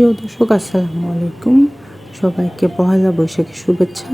প্রিয় দর্শক, আসসালামু আলাইকুম। সবাইকে পহেলা বৈশাখের শুভেচ্ছা।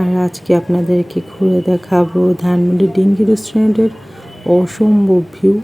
আর আজকে আপনাদেরকে ঘুরে দেখাবো ধানমন্ডি ডিঙ্গি রেস্টুরেন্টের অসম্ভব ভিউ।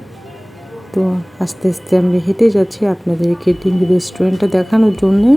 তো আস্তে আস্তে আমরা হেঁটে যাচ্ছি আপনাদেরকে ডিঙ্গি রেস্টুরেন্টটা দেখানোর জন্যে।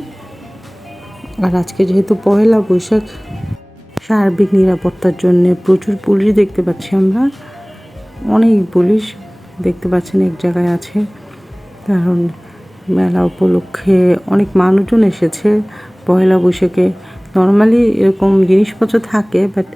আর আজকে যেহেতু পহেলা বৈশাখ, সার্বিক নিরাপত্তার জন্য প্রচুর পুলিশ দেখতে পাচ্ছি আমরা। অনেক পুলিশ দেখতে পাচ্ছেন, এক জায়গায় আছে। কারণ মেলা উপলক্ষে অনেক মানুষজন এসেছে পয়লা বৈশাখে। নর্মালি এরকম জিনিসপত্র থাকে বাট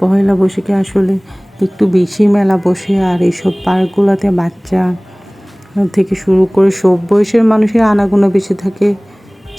পয়লা বৈশাখে আসলে একটু বেশি মেলা বসে, আর এইসব পার্কগুলোতে বাচ্চা থেকে শুরু করে সব বয়সের মানুষের আনাগোনা বেশি থাকে।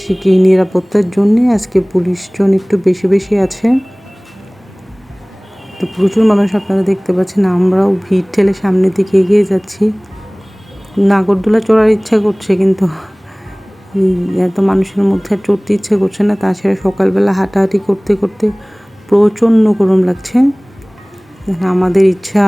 ঠিকই নিরাপত্তার জন্যে আজকে পুলিশজন একটু বেশি বেশি আছে। তো প্রচুর মানুষ আপনারা দেখতে পাচ্ছেন, আমরাও ভিড় ঠেলে সামনের দিকে এগিয়ে যাচ্ছি। নাগরদোলা চড়ার ইচ্ছা করছে, কিন্তু এত মানুষের মধ্যে চড়তে ইচ্ছে করছে না। তাছাড়া সকালবেলা হাঁটাহাঁটি করতে করতে প্রচণ্ড গরম লাগছে। আমাদের ইচ্ছা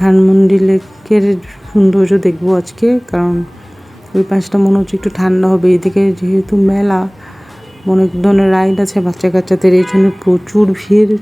ধানমন্ডি লেকের সৌন্দর্য দেখব আজকে, কারণ ওই পাশটা মনে হচ্ছে একটু ঠান্ডা হবে। এদিকে যেহেতু মেলা অনেক ধরনের রাইড আছে বাচ্চা কাচ্চাদের, এই জন্য প্রচুর ভিড়।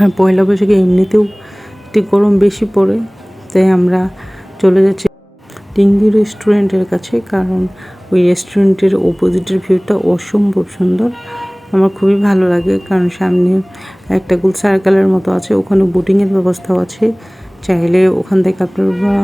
আর পয়লা বৈশাখে এমনিতেও একটু গরম বেশি পড়ে, তাই আমরা চলে যাচ্ছি। টিঙ্গি রেস্টুরেন্টের কাছে, কারণ ওই রেস্টুরেন্টের অপোজিটের ভিউটা অসম্ভব সুন্দর। আমার খুবই ভালো লাগে, কারণ সামনে একটা গোল সার্কেলের মতো আছে, ওখানে বোটিংয়ের ব্যবস্থাও আছে। চাইলে ওখান থেকে আপনারা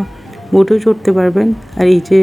বোটেও চড়তে পারবেন। আর এই যে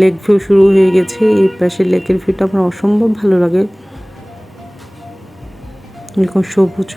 লেক ভিউ শুরু হয়ে গেছে, এই পাশে লেকের ভিউটা আমার অসম্ভব ভালো লাগে। এরকম সবুজ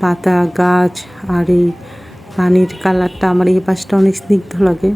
পাতা, গাছ, আর এই পানির কালারটা আমার এই পাশটা অনেক স্নিগ্ধ লাগে।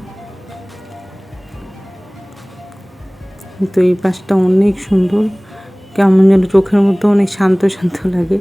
তো এই পাশটা অনেক সুন্দর। কেমন যেন চোখের মধ্যে অনেক শান্ত শান্ত লাগে।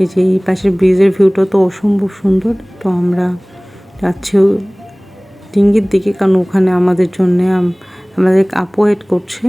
এই যে এই পাশের ব্রিজের ভিউটা তো অসম্ভব সুন্দর। তো আমরা যাচ্ছি ডিঙ্গির দিকে, কারণ ওখানে আমাদের জন্য আমাদের আপু ওয়েট করছে।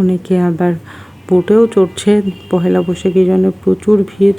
অনেকে আবার বোটেও চড়ছে। পহেলা বৈশাখের জন্য প্রচুর ভিড়।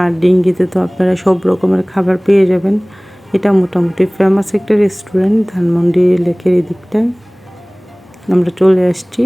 আর ডিঙ্গিতে তো আপনারা সব রকমের খাবার পেয়ে যাবেন। এটা মোটামুটি ফেমাস একটা রেস্টুরেন্ট ধানমন্ডি লেকের এই দিকটায় আমরা চলে আসছি।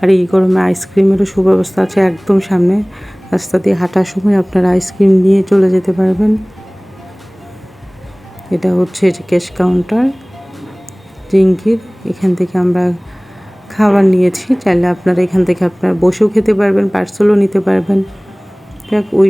আর এই গরমে আইসক্রিমেরও সুব্যবস্থা আছে একদম সামনে। রাস্তা দিয়ে হাঁটার সময় আপনারা আইসক্রিম নিয়ে চলে যেতে পারবেন। এটা হচ্ছে যে ক্যাশ কাউন্টার ডিঙ্গির। এখান থেকে আমরা খাবার নিয়েছি। চাইলে আপনারা এখান থেকে আপনারা বসেও খেতে পারবেন পার্সেলও নিতে পারবেন। যাক ওই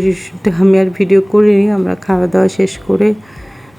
আমি আর ভিডিও করিনি, আমরা খাওয়া দাওয়া শেষ করে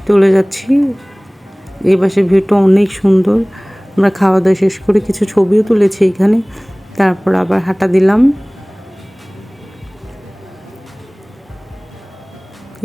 চলে যাচ্ছি। এই পাশের ভিউটা অনেক সুন্দর। আমরা খাওয়া দাওয়া শেষ করে কিছু ছবিও তুলেছি এখানে। তারপর আবার হাঁটা দিলাম।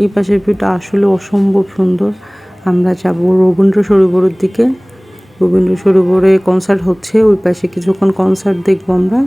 এই পাশের ভিউটা আসলে অসম্ভব সুন্দর। আমরা যাব রবীন্দ্র সরোবরের দিকে। রবীন্দ্র সরোবরে কনসার্ট হচ্ছে। ওই পাশে কিছুক্ষণ কনসার্ট দেখব আমরা।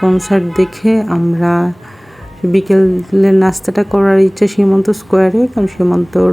কনসার্ট দেখে আমরা বিকেলের নাস্তাটা করার ইচ্ছা সীমন্ত স্কোয়ারে, কারণ সীমন্তর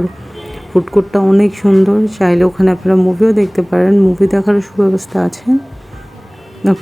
ফুডকোর্টটা অনেক সুন্দর। চাইলে ওখানে আপনারা মুভিও দেখতে পারেন। মুভি দেখারও সুব্যবস্থা আছে।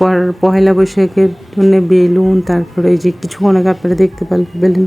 পর পহেলা বৈশাখের জন্য বেলুন, তারপরে যে কিছুক্ষণ আগে আপনারা দেখতে পেলেন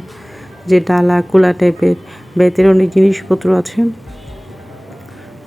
যে ডালা, কোলা টাইপের বেতের অনেক জিনিসপত্র আছে।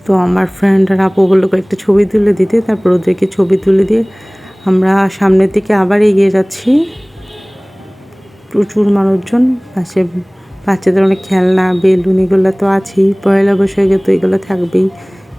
তো আমার ফ্রেন্ড আর আপু বলল, কয়েকটা ছবি তুলে দিতে। তারপর ওদেরকে ছবি তুলে দিয়ে আমরা সামনের দিকে আবার এগিয়ে যাচ্ছি। প্রচুর মানুষজন পাশে, বাচ্চাদের অনেক খেলনা, বেলুন, এগুলো তো আছেই। পয়লা বৈশাখে তো এগুলো থাকবেই।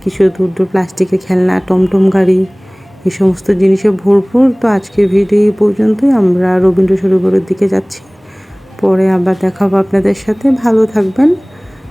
কিছু দূর দূর প্লাস্টিকের খেলনা, টমটম গাড়ি, এই সমস্ত জিনিসে ভরপুর। তো আজকের ভিডিও এই পর্যন্তই। আমরা রবীন্দ্র সরোবরের দিকে যাচ্ছি। পরে আবার দেখাবো আপনাদের সাথে। ভালো থাকবেন।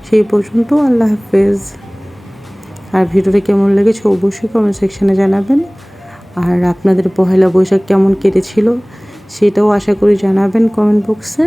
সেই পর্যন্ত আল্লাহ হাফেজ। আর ভিডিওটা কেমন লেগেছে অবশ্যই কমেন্ট সেকশানে জানাবেন। আর আপনাদের পহেলা বৈশাখ কেমন কেটেছিল সেটাও আশা করি জানাবেন কমেন্ট বক্সে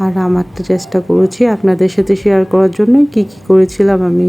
আর আমার তো চেষ্টা করেছি আপনাদের সাথে শেয়ার করার জন্য কি কি করেছিলাম আমি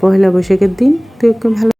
পহেলা বৈশাখের দিন। তো ভালো